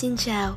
Xin chào,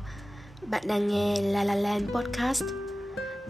bạn đang nghe La La Land Podcast.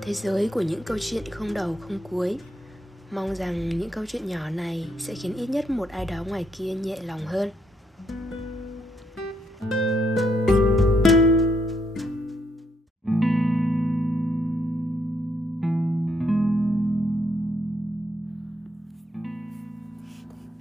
Thế giới của những câu chuyện không đầu không cuối. Mong rằng những câu chuyện nhỏ này sẽ khiến ít nhất một ai đó ngoài kia nhẹ lòng hơn.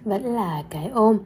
Vẫn là cái ôm.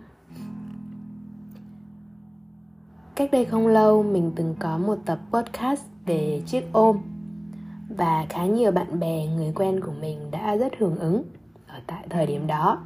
Cách đây không lâu mình từng có một tập podcast về chiếc ôm và khá nhiều bạn bè, người quen của mình đã rất hưởng ứng ở tại thời điểm đó.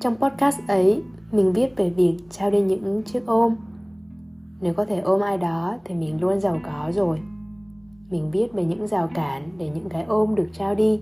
Trong podcast ấy, mình viết về việc trao đi những chiếc ôm. Nếu có thể ôm ai đó thì mình luôn giàu có rồi. Mình viết về những rào cản để những cái ôm được trao đi.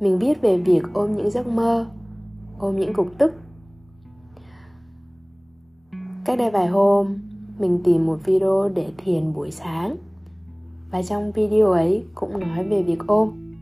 Mình viết về việc ôm những giấc mơ, ôm những cục tức Cách đây vài hôm, mình tìm một video để thiền buổi sáng. Và trong video ấy cũng nói về việc ôm.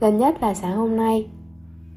Gần nhất là sáng hôm nay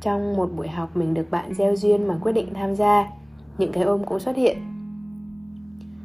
Trong một buổi học mình được bạn gieo duyên mà quyết định tham gia Những cái ôm cũng xuất hiện.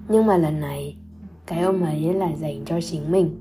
Nhưng mà lần này Cái ôm ấy là dành cho chính mình.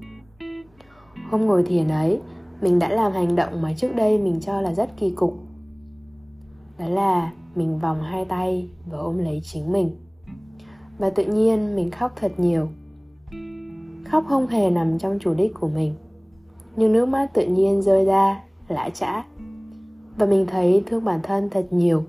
Hôm ngồi thiền ấy Mình đã làm hành động mà trước đây mình cho là rất kỳ cục. Đó là mình vòng hai tay và ôm lấy chính mình. Và tự nhiên mình khóc thật nhiều. Khóc không hề nằm trong chủ đích của mình. Nhưng nước mắt tự nhiên rơi ra, lã chã. Và mình thấy thương bản thân thật nhiều.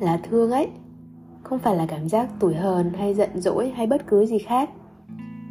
Là thương ấy, không phải là cảm giác tủi hờn hay giận dỗi hay bất cứ gì khác.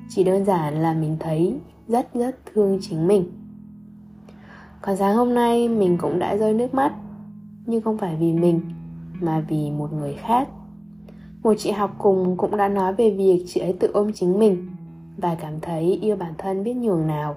Chỉ đơn giản là mình thấy rất rất thương chính mình. Còn sáng hôm nay mình cũng đã rơi nước mắt nhưng không phải vì mình, mà vì một người khác. Một chị học cùng cũng đã nói về việc chị ấy tự ôm chính mình và cảm thấy yêu bản thân biết nhường nào.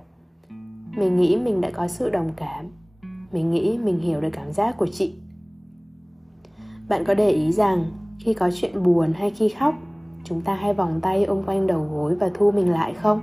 Mình nghĩ mình đã có sự đồng cảm. Mình nghĩ mình hiểu được cảm giác của chị. Bạn có để ý rằng khi có chuyện buồn hay khi khóc, chúng ta hay vòng tay ôm quanh đầu gối và thu mình lại không?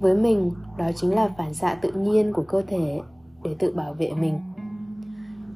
Với mình, đó chính là phản xạ tự nhiên của cơ thể để tự bảo vệ mình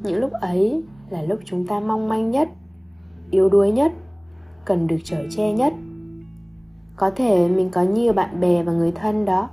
những lúc ấy là lúc chúng ta mong manh nhất, yếu đuối nhất, cần được chở che nhất. Có thể mình có nhiều bạn bè và người thân đó,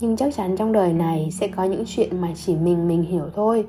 nhưng chắc chắn trong đời này sẽ có những chuyện mà chỉ mình mình hiểu thôi.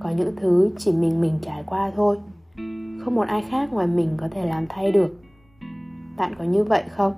Có những thứ chỉ mình mình trải qua thôi. Không một ai khác ngoài mình có thể làm thay được. Bạn có như vậy không?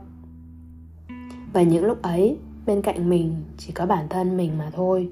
Và những lúc ấy, bên cạnh mình chỉ có bản thân mình mà thôi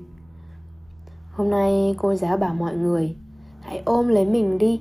hôm nay cô giáo bảo mọi người, hãy ôm lấy mình đi.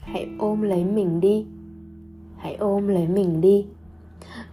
Hãy ôm lấy mình đi. Hãy ôm lấy mình đi.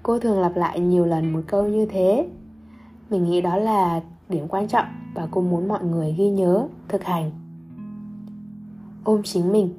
Cô thường lặp lại nhiều lần một câu như thế. Mình nghĩ đó là điểm quan trọng và cô muốn mọi người ghi nhớ, thực hành. Ôm chính mình.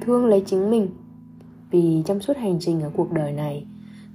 Thương lấy chính mình. Vì trong suốt hành trình ở cuộc đời này,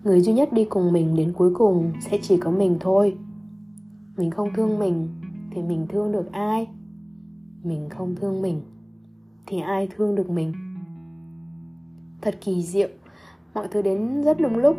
người duy nhất đi cùng mình đến cuối cùng sẽ chỉ có mình thôi. Mình không thương mình thì mình thương được ai? Mình không thương mình. Thì ai thương được mình? Thật kỳ diệu. Mọi thứ đến rất đúng lúc.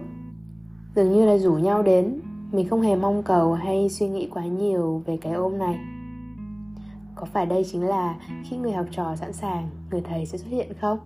Dường như là rủ nhau đến. Mình không hề mong cầu hay suy nghĩ quá nhiều về cái ôm này. Có phải đây chính là khi người học trò sẵn sàng, người thầy sẽ xuất hiện không?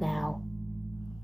Nào,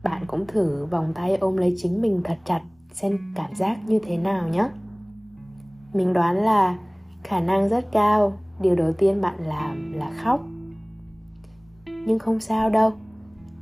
bạn cũng thử vòng tay ôm lấy chính mình thật chặt, xem cảm giác như thế nào nhé mình đoán là khả năng rất cao. Điều đầu tiên bạn làm là khóc. Nhưng không sao đâu.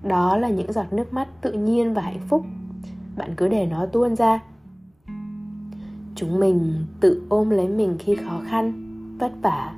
Đó là những giọt nước mắt tự nhiên và hạnh phúc. Bạn cứ để nó tuôn ra. Chúng mình tự ôm lấy mình khi khó khăn, vất vả,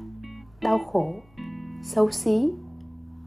đau khổ, xấu xí,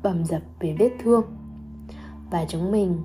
bầm dập về vết thương. Và chúng mình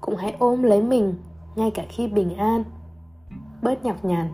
cũng hãy ôm lấy mình ngay cả khi bình an, bớt nhọc nhằn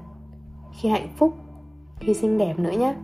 khi hạnh phúc, khi xinh đẹp nữa nhé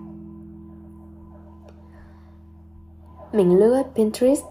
mình lướt pinterest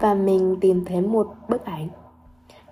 và mình tìm thấy một bức ảnh.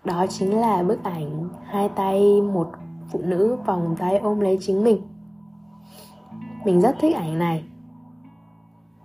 Đó chính là bức ảnh hai tay một phụ nữ vòng tay ôm lấy chính mình. Mình rất thích ảnh này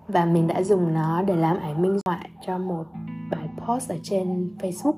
và mình đã dùng nó để làm ảnh minh họa cho một bài post ở trên facebook.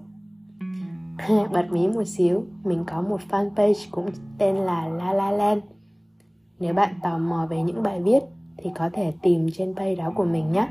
Bật mí một xíu, mình có một fanpage cũng tên là la la land nếu bạn tò mò về những bài viết thì có thể tìm trên page đó của mình nhé.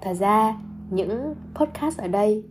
Thật ra, những podcast ở đây,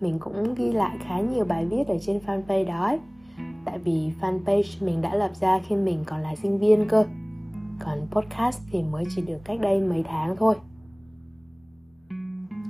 mình cũng ghi lại khá nhiều bài viết ở trên fanpage đó tại vì fanpage mình đã lập ra khi mình còn là sinh viên cơ. Còn podcast thì mới chỉ được cách đây mấy tháng thôi.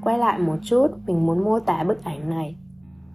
Quay lại một chút, mình muốn mô tả bức ảnh này.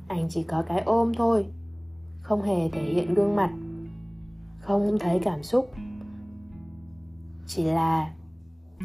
Ảnh chỉ có cái ôm thôi, không hề thể hiện gương mặt không thấy cảm xúc. Chỉ là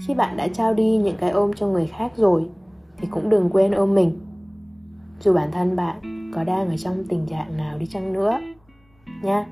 khi bạn đã trao đi những cái ôm cho người khác rồi, thì cũng đừng quên ôm mình. Dù bản thân bạn có đang ở trong tình trạng nào đi chăng nữa, nha.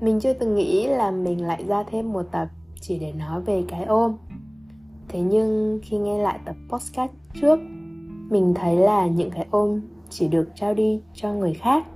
Mình chưa từng nghĩ là mình lại ra thêm một tập chỉ để nói về cái ôm. Thế nhưng khi nghe lại tập podcast trước, mình thấy là những cái ôm chỉ được trao đi cho người khác.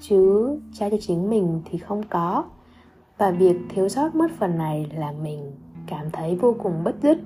Chứ trao cho chính mình thì không có. Và việc thiếu sót mất phần này là mình cảm thấy vô cùng bất dứt.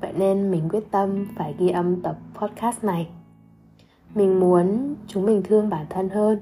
Vậy nên mình quyết tâm phải ghi âm tập podcast này. Mình muốn chúng mình thương bản thân hơn.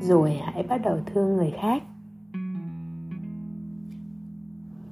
Rồi hãy bắt đầu thương người khác.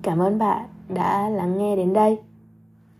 Cảm ơn bạn đã lắng nghe đến đây.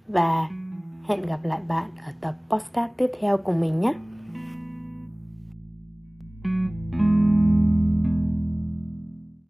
Và hẹn gặp lại bạn ở tập podcast tiếp theo cùng mình nhé.